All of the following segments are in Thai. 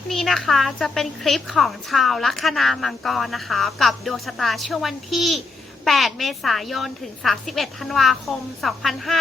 ปนี้นะคะจะเป็นคลิปของชาวลัคนามังกรนะคะ กับดวงชะตาช่วงวันที่ 8 เมษายนถึง 31 ธันวาคม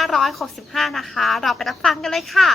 2565 นะคะ เราไปรับฟังกันเลยค่ะ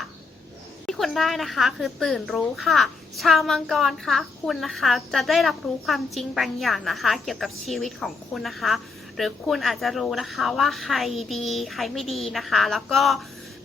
ที่คุณได้นะคะคือตื่นรู้ค่ะ ชาวมังกรคะคุณนะคะจะได้รับรู้ความจริงบางอย่างนะคะ เกี่ยวกับชีวิตของคุณนะคะ หรือคุณอาจจะรู้นะคะว่าใครดีใครไม่ดีนะคะ แล้วก็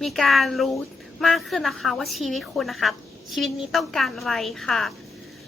มีการรู้มากขึ้นนะคะว่าชีวิตคุณนะคะ ชีวิตนี้ต้องการอะไรค่ะ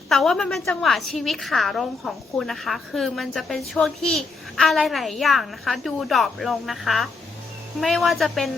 แต่ว่ามันเป็นจังหวะชีวิตขาลงของคุณนะคะ คือมันจะเป็นช่วงที่อะไรหลายอย่างนะคะ ดูดรอปลงนะคะ ไม่ว่าจะเป็น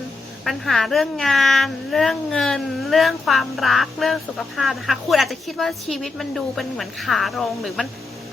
ปัญหาเรื่องงาน เรื่องเงิน เรื่องความรัก เรื่องสุขภาพนะคะ คุณอาจจะคิดว่าชีวิตมันดูเป็นเหมือนขาลงหรือมัน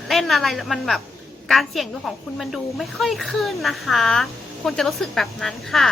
เล่นอะไรมันแบบการเสี่ยงดวงของคุณมันดูไม่ค่อยขึ้นนะคะ คุณจะรู้สึกแบบนั้นค่ะ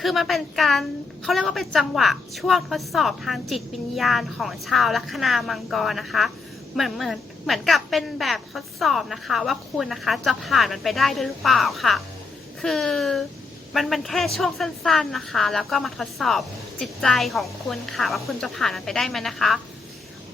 คือมันเป็นการเขาเรียกว่าเป็นจังหวะช่วงทดสอบทางจิตวิญญาณของชาวลัคนามังกรนะคะ เหมือนเหมือนเหมือนกับเป็นแบบทดสอบนะคะ ว่าคุณนะคะจะผ่านมันไปได้ด้วยหรือเปล่าค่ะ คือมันเป็นแค่ช่วงสั้น ๆนะคะ แล้วก็มาทดสอบจิตใจของคุณค่ะ ว่าคุณจะผ่านมันไปได้ไหมนะคะ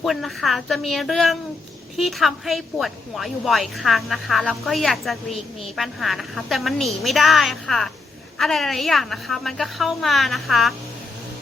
คุณนะคะจะมีเรื่องที่ทำให้ปวดหัวอยู่บ่อยครั้งนะคะ แล้วก็อยากจะหลีกหนีปัญหานะคะ แต่มันหนีไม่ได้ค่ะ อะไรหลายอย่างนะคะ มันก็เข้ามานะคะ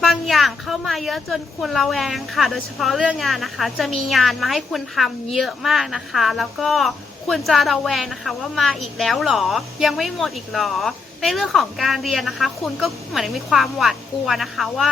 บางอย่างเข้ามาเยอะจนคุณระแวงค่ะ โดยเฉพาะเรื่องงานนะคะ จะมีงานมาให้คุณทำเยอะมากนะคะ แล้วก็คุณจะระแวงนะคะว่ามาอีกแล้วหรอ ยังไม่หมดอีกหรอ ในเรื่องของการเรียนนะคะ คุณก็เหมือนมีความหวาดกลัวนะคะว่า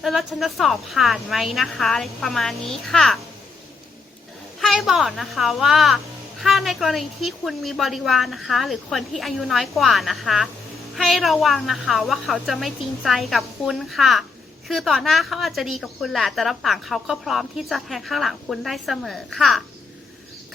แล้วฉันจะสอบผ่านไหมนะคะอะไรประมาณนี้ค่ะ ให้บอกนะคะว่าถ้าในกรณีที่คุณมีบริวารนะคะ หรือคนที่อายุน้อยกว่านะคะ ให้ระวังนะคะว่าเขาจะไม่จริงใจกับคุณค่ะ คือต่อหน้าเขาอาจจะดีกับคุณแหละ แต่รับหลังเขาก็พร้อมที่จะแทงข้างหลังคุณได้เสมอค่ะ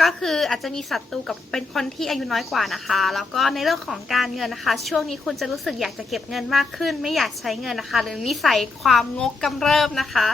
ก็คืออาจจะมีศัตรูกับเป็นคนที่อายุน้อยกว่านะคะ แล้วก็ในเรื่องของการเงินนะคะ ช่วงนี้คุณจะรู้สึกอยากจะเก็บเงินมากขึ้น ไม่อยากใช้เงินนะคะ หรือนิสัยความงกกำเริบนะคะ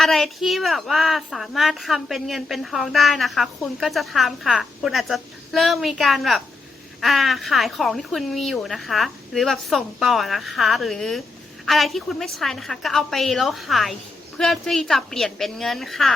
อะไรที่แบบว่าสามารถทำเป็นเงินเป็นทองได้นะคะ คุณก็จะทำค่ะ คุณอาจจะเริ่มมีการแบบ อ่าขายของที่คุณมีอยู่นะคะ หรือแบบส่งต่อนะคะ หรืออะไรที่คุณไม่ใช้นะคะ ก็เอาไปแล้วขายเพื่อที่จะเปลี่ยนเป็นเงินค่ะ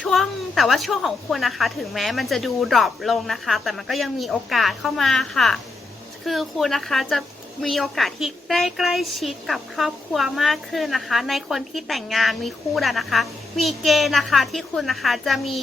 ช่วงแต่ว่าช่วงของคุณนะคะ ถึงแม้มันจะดูดรอปลงนะคะ แต่มันก็ยังมีโอกาสเข้ามาค่ะ คือคุณนะคะจะมีโอกาสที่ได้ใกล้ชิดกับครอบครัวมากขึ้นนะคะ ในคนที่แต่งงานมีคู่แล้วนะคะ มีเกณฑ์นะคะที่คุณนะคะจะมี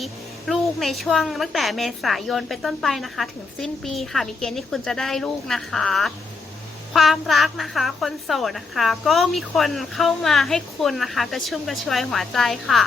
ลูกในช่วงตั้งแต่เมษายนเป็นต้นไปนะคะ ถึงสิ้นปีค่ะมีเกณฑ์ที่คุณจะได้ลูกนะคะ ความรักนะคะ คนโสดนะคะ ก็มีคนเข้ามาให้คุณนะคะ กระชุ่มกระชวยหัวใจค่ะ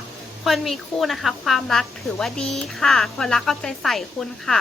คนมีคู่นะคะ ความรักถือว่าดีค่ะ คนรักเอาใจใส่คุณค่ะ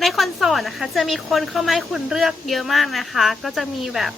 ในคนโสดนะคะ จะมีคนเข้ามาให้คุณเลือกเยอะมากนะคะ ก็จะมีแบบ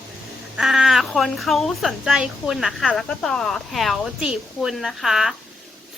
อ่าคนเขาสนใจคุณนะคะ แล้วก็ต่อแถวจีบคุณนะคะ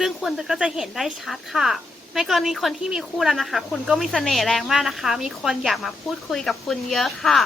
ซึ่งคุณก็จะเห็นได้ชัดค่ะ ในกรณีคนที่มีคู่แล้วนะคะ คุณก็มีเสน่ห์แรงมากนะคะ มีคนอยากมาพูดคุยกับคุณเยอะค่ะ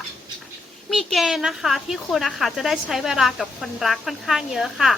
มีเกณฑ์นะคะที่คุณนะคะจะได้ใช้เวลากับคนรักค่อนข้างเยอะค่ะ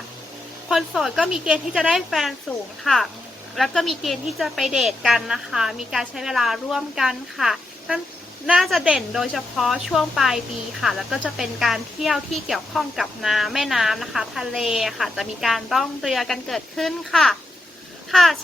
คนโสดก็มีเกณฑ์ที่จะได้แฟนสูงค่ะ แล้วก็มีเกณฑ์ที่จะไปเดทกันนะคะ มีการใช้เวลาร่วมกันค่ะนั่นน่าจะเด่นโดยเฉพาะช่วงปลายปีค่ะ แล้วก็จะเป็นการเที่ยวที่เกี่ยวข้องกับน้ำแม่น้ำนะคะ ทะเลค่ะ จะมีการร่องเรือกันเกิดขึ้นค่ะ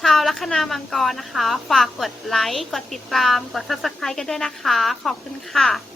ชาวลัคนามังกรนะคะ ฝากกดไลค์ กดติดตาม กด subscribe กันด้วยนะคะ ขอบคุณค่ะ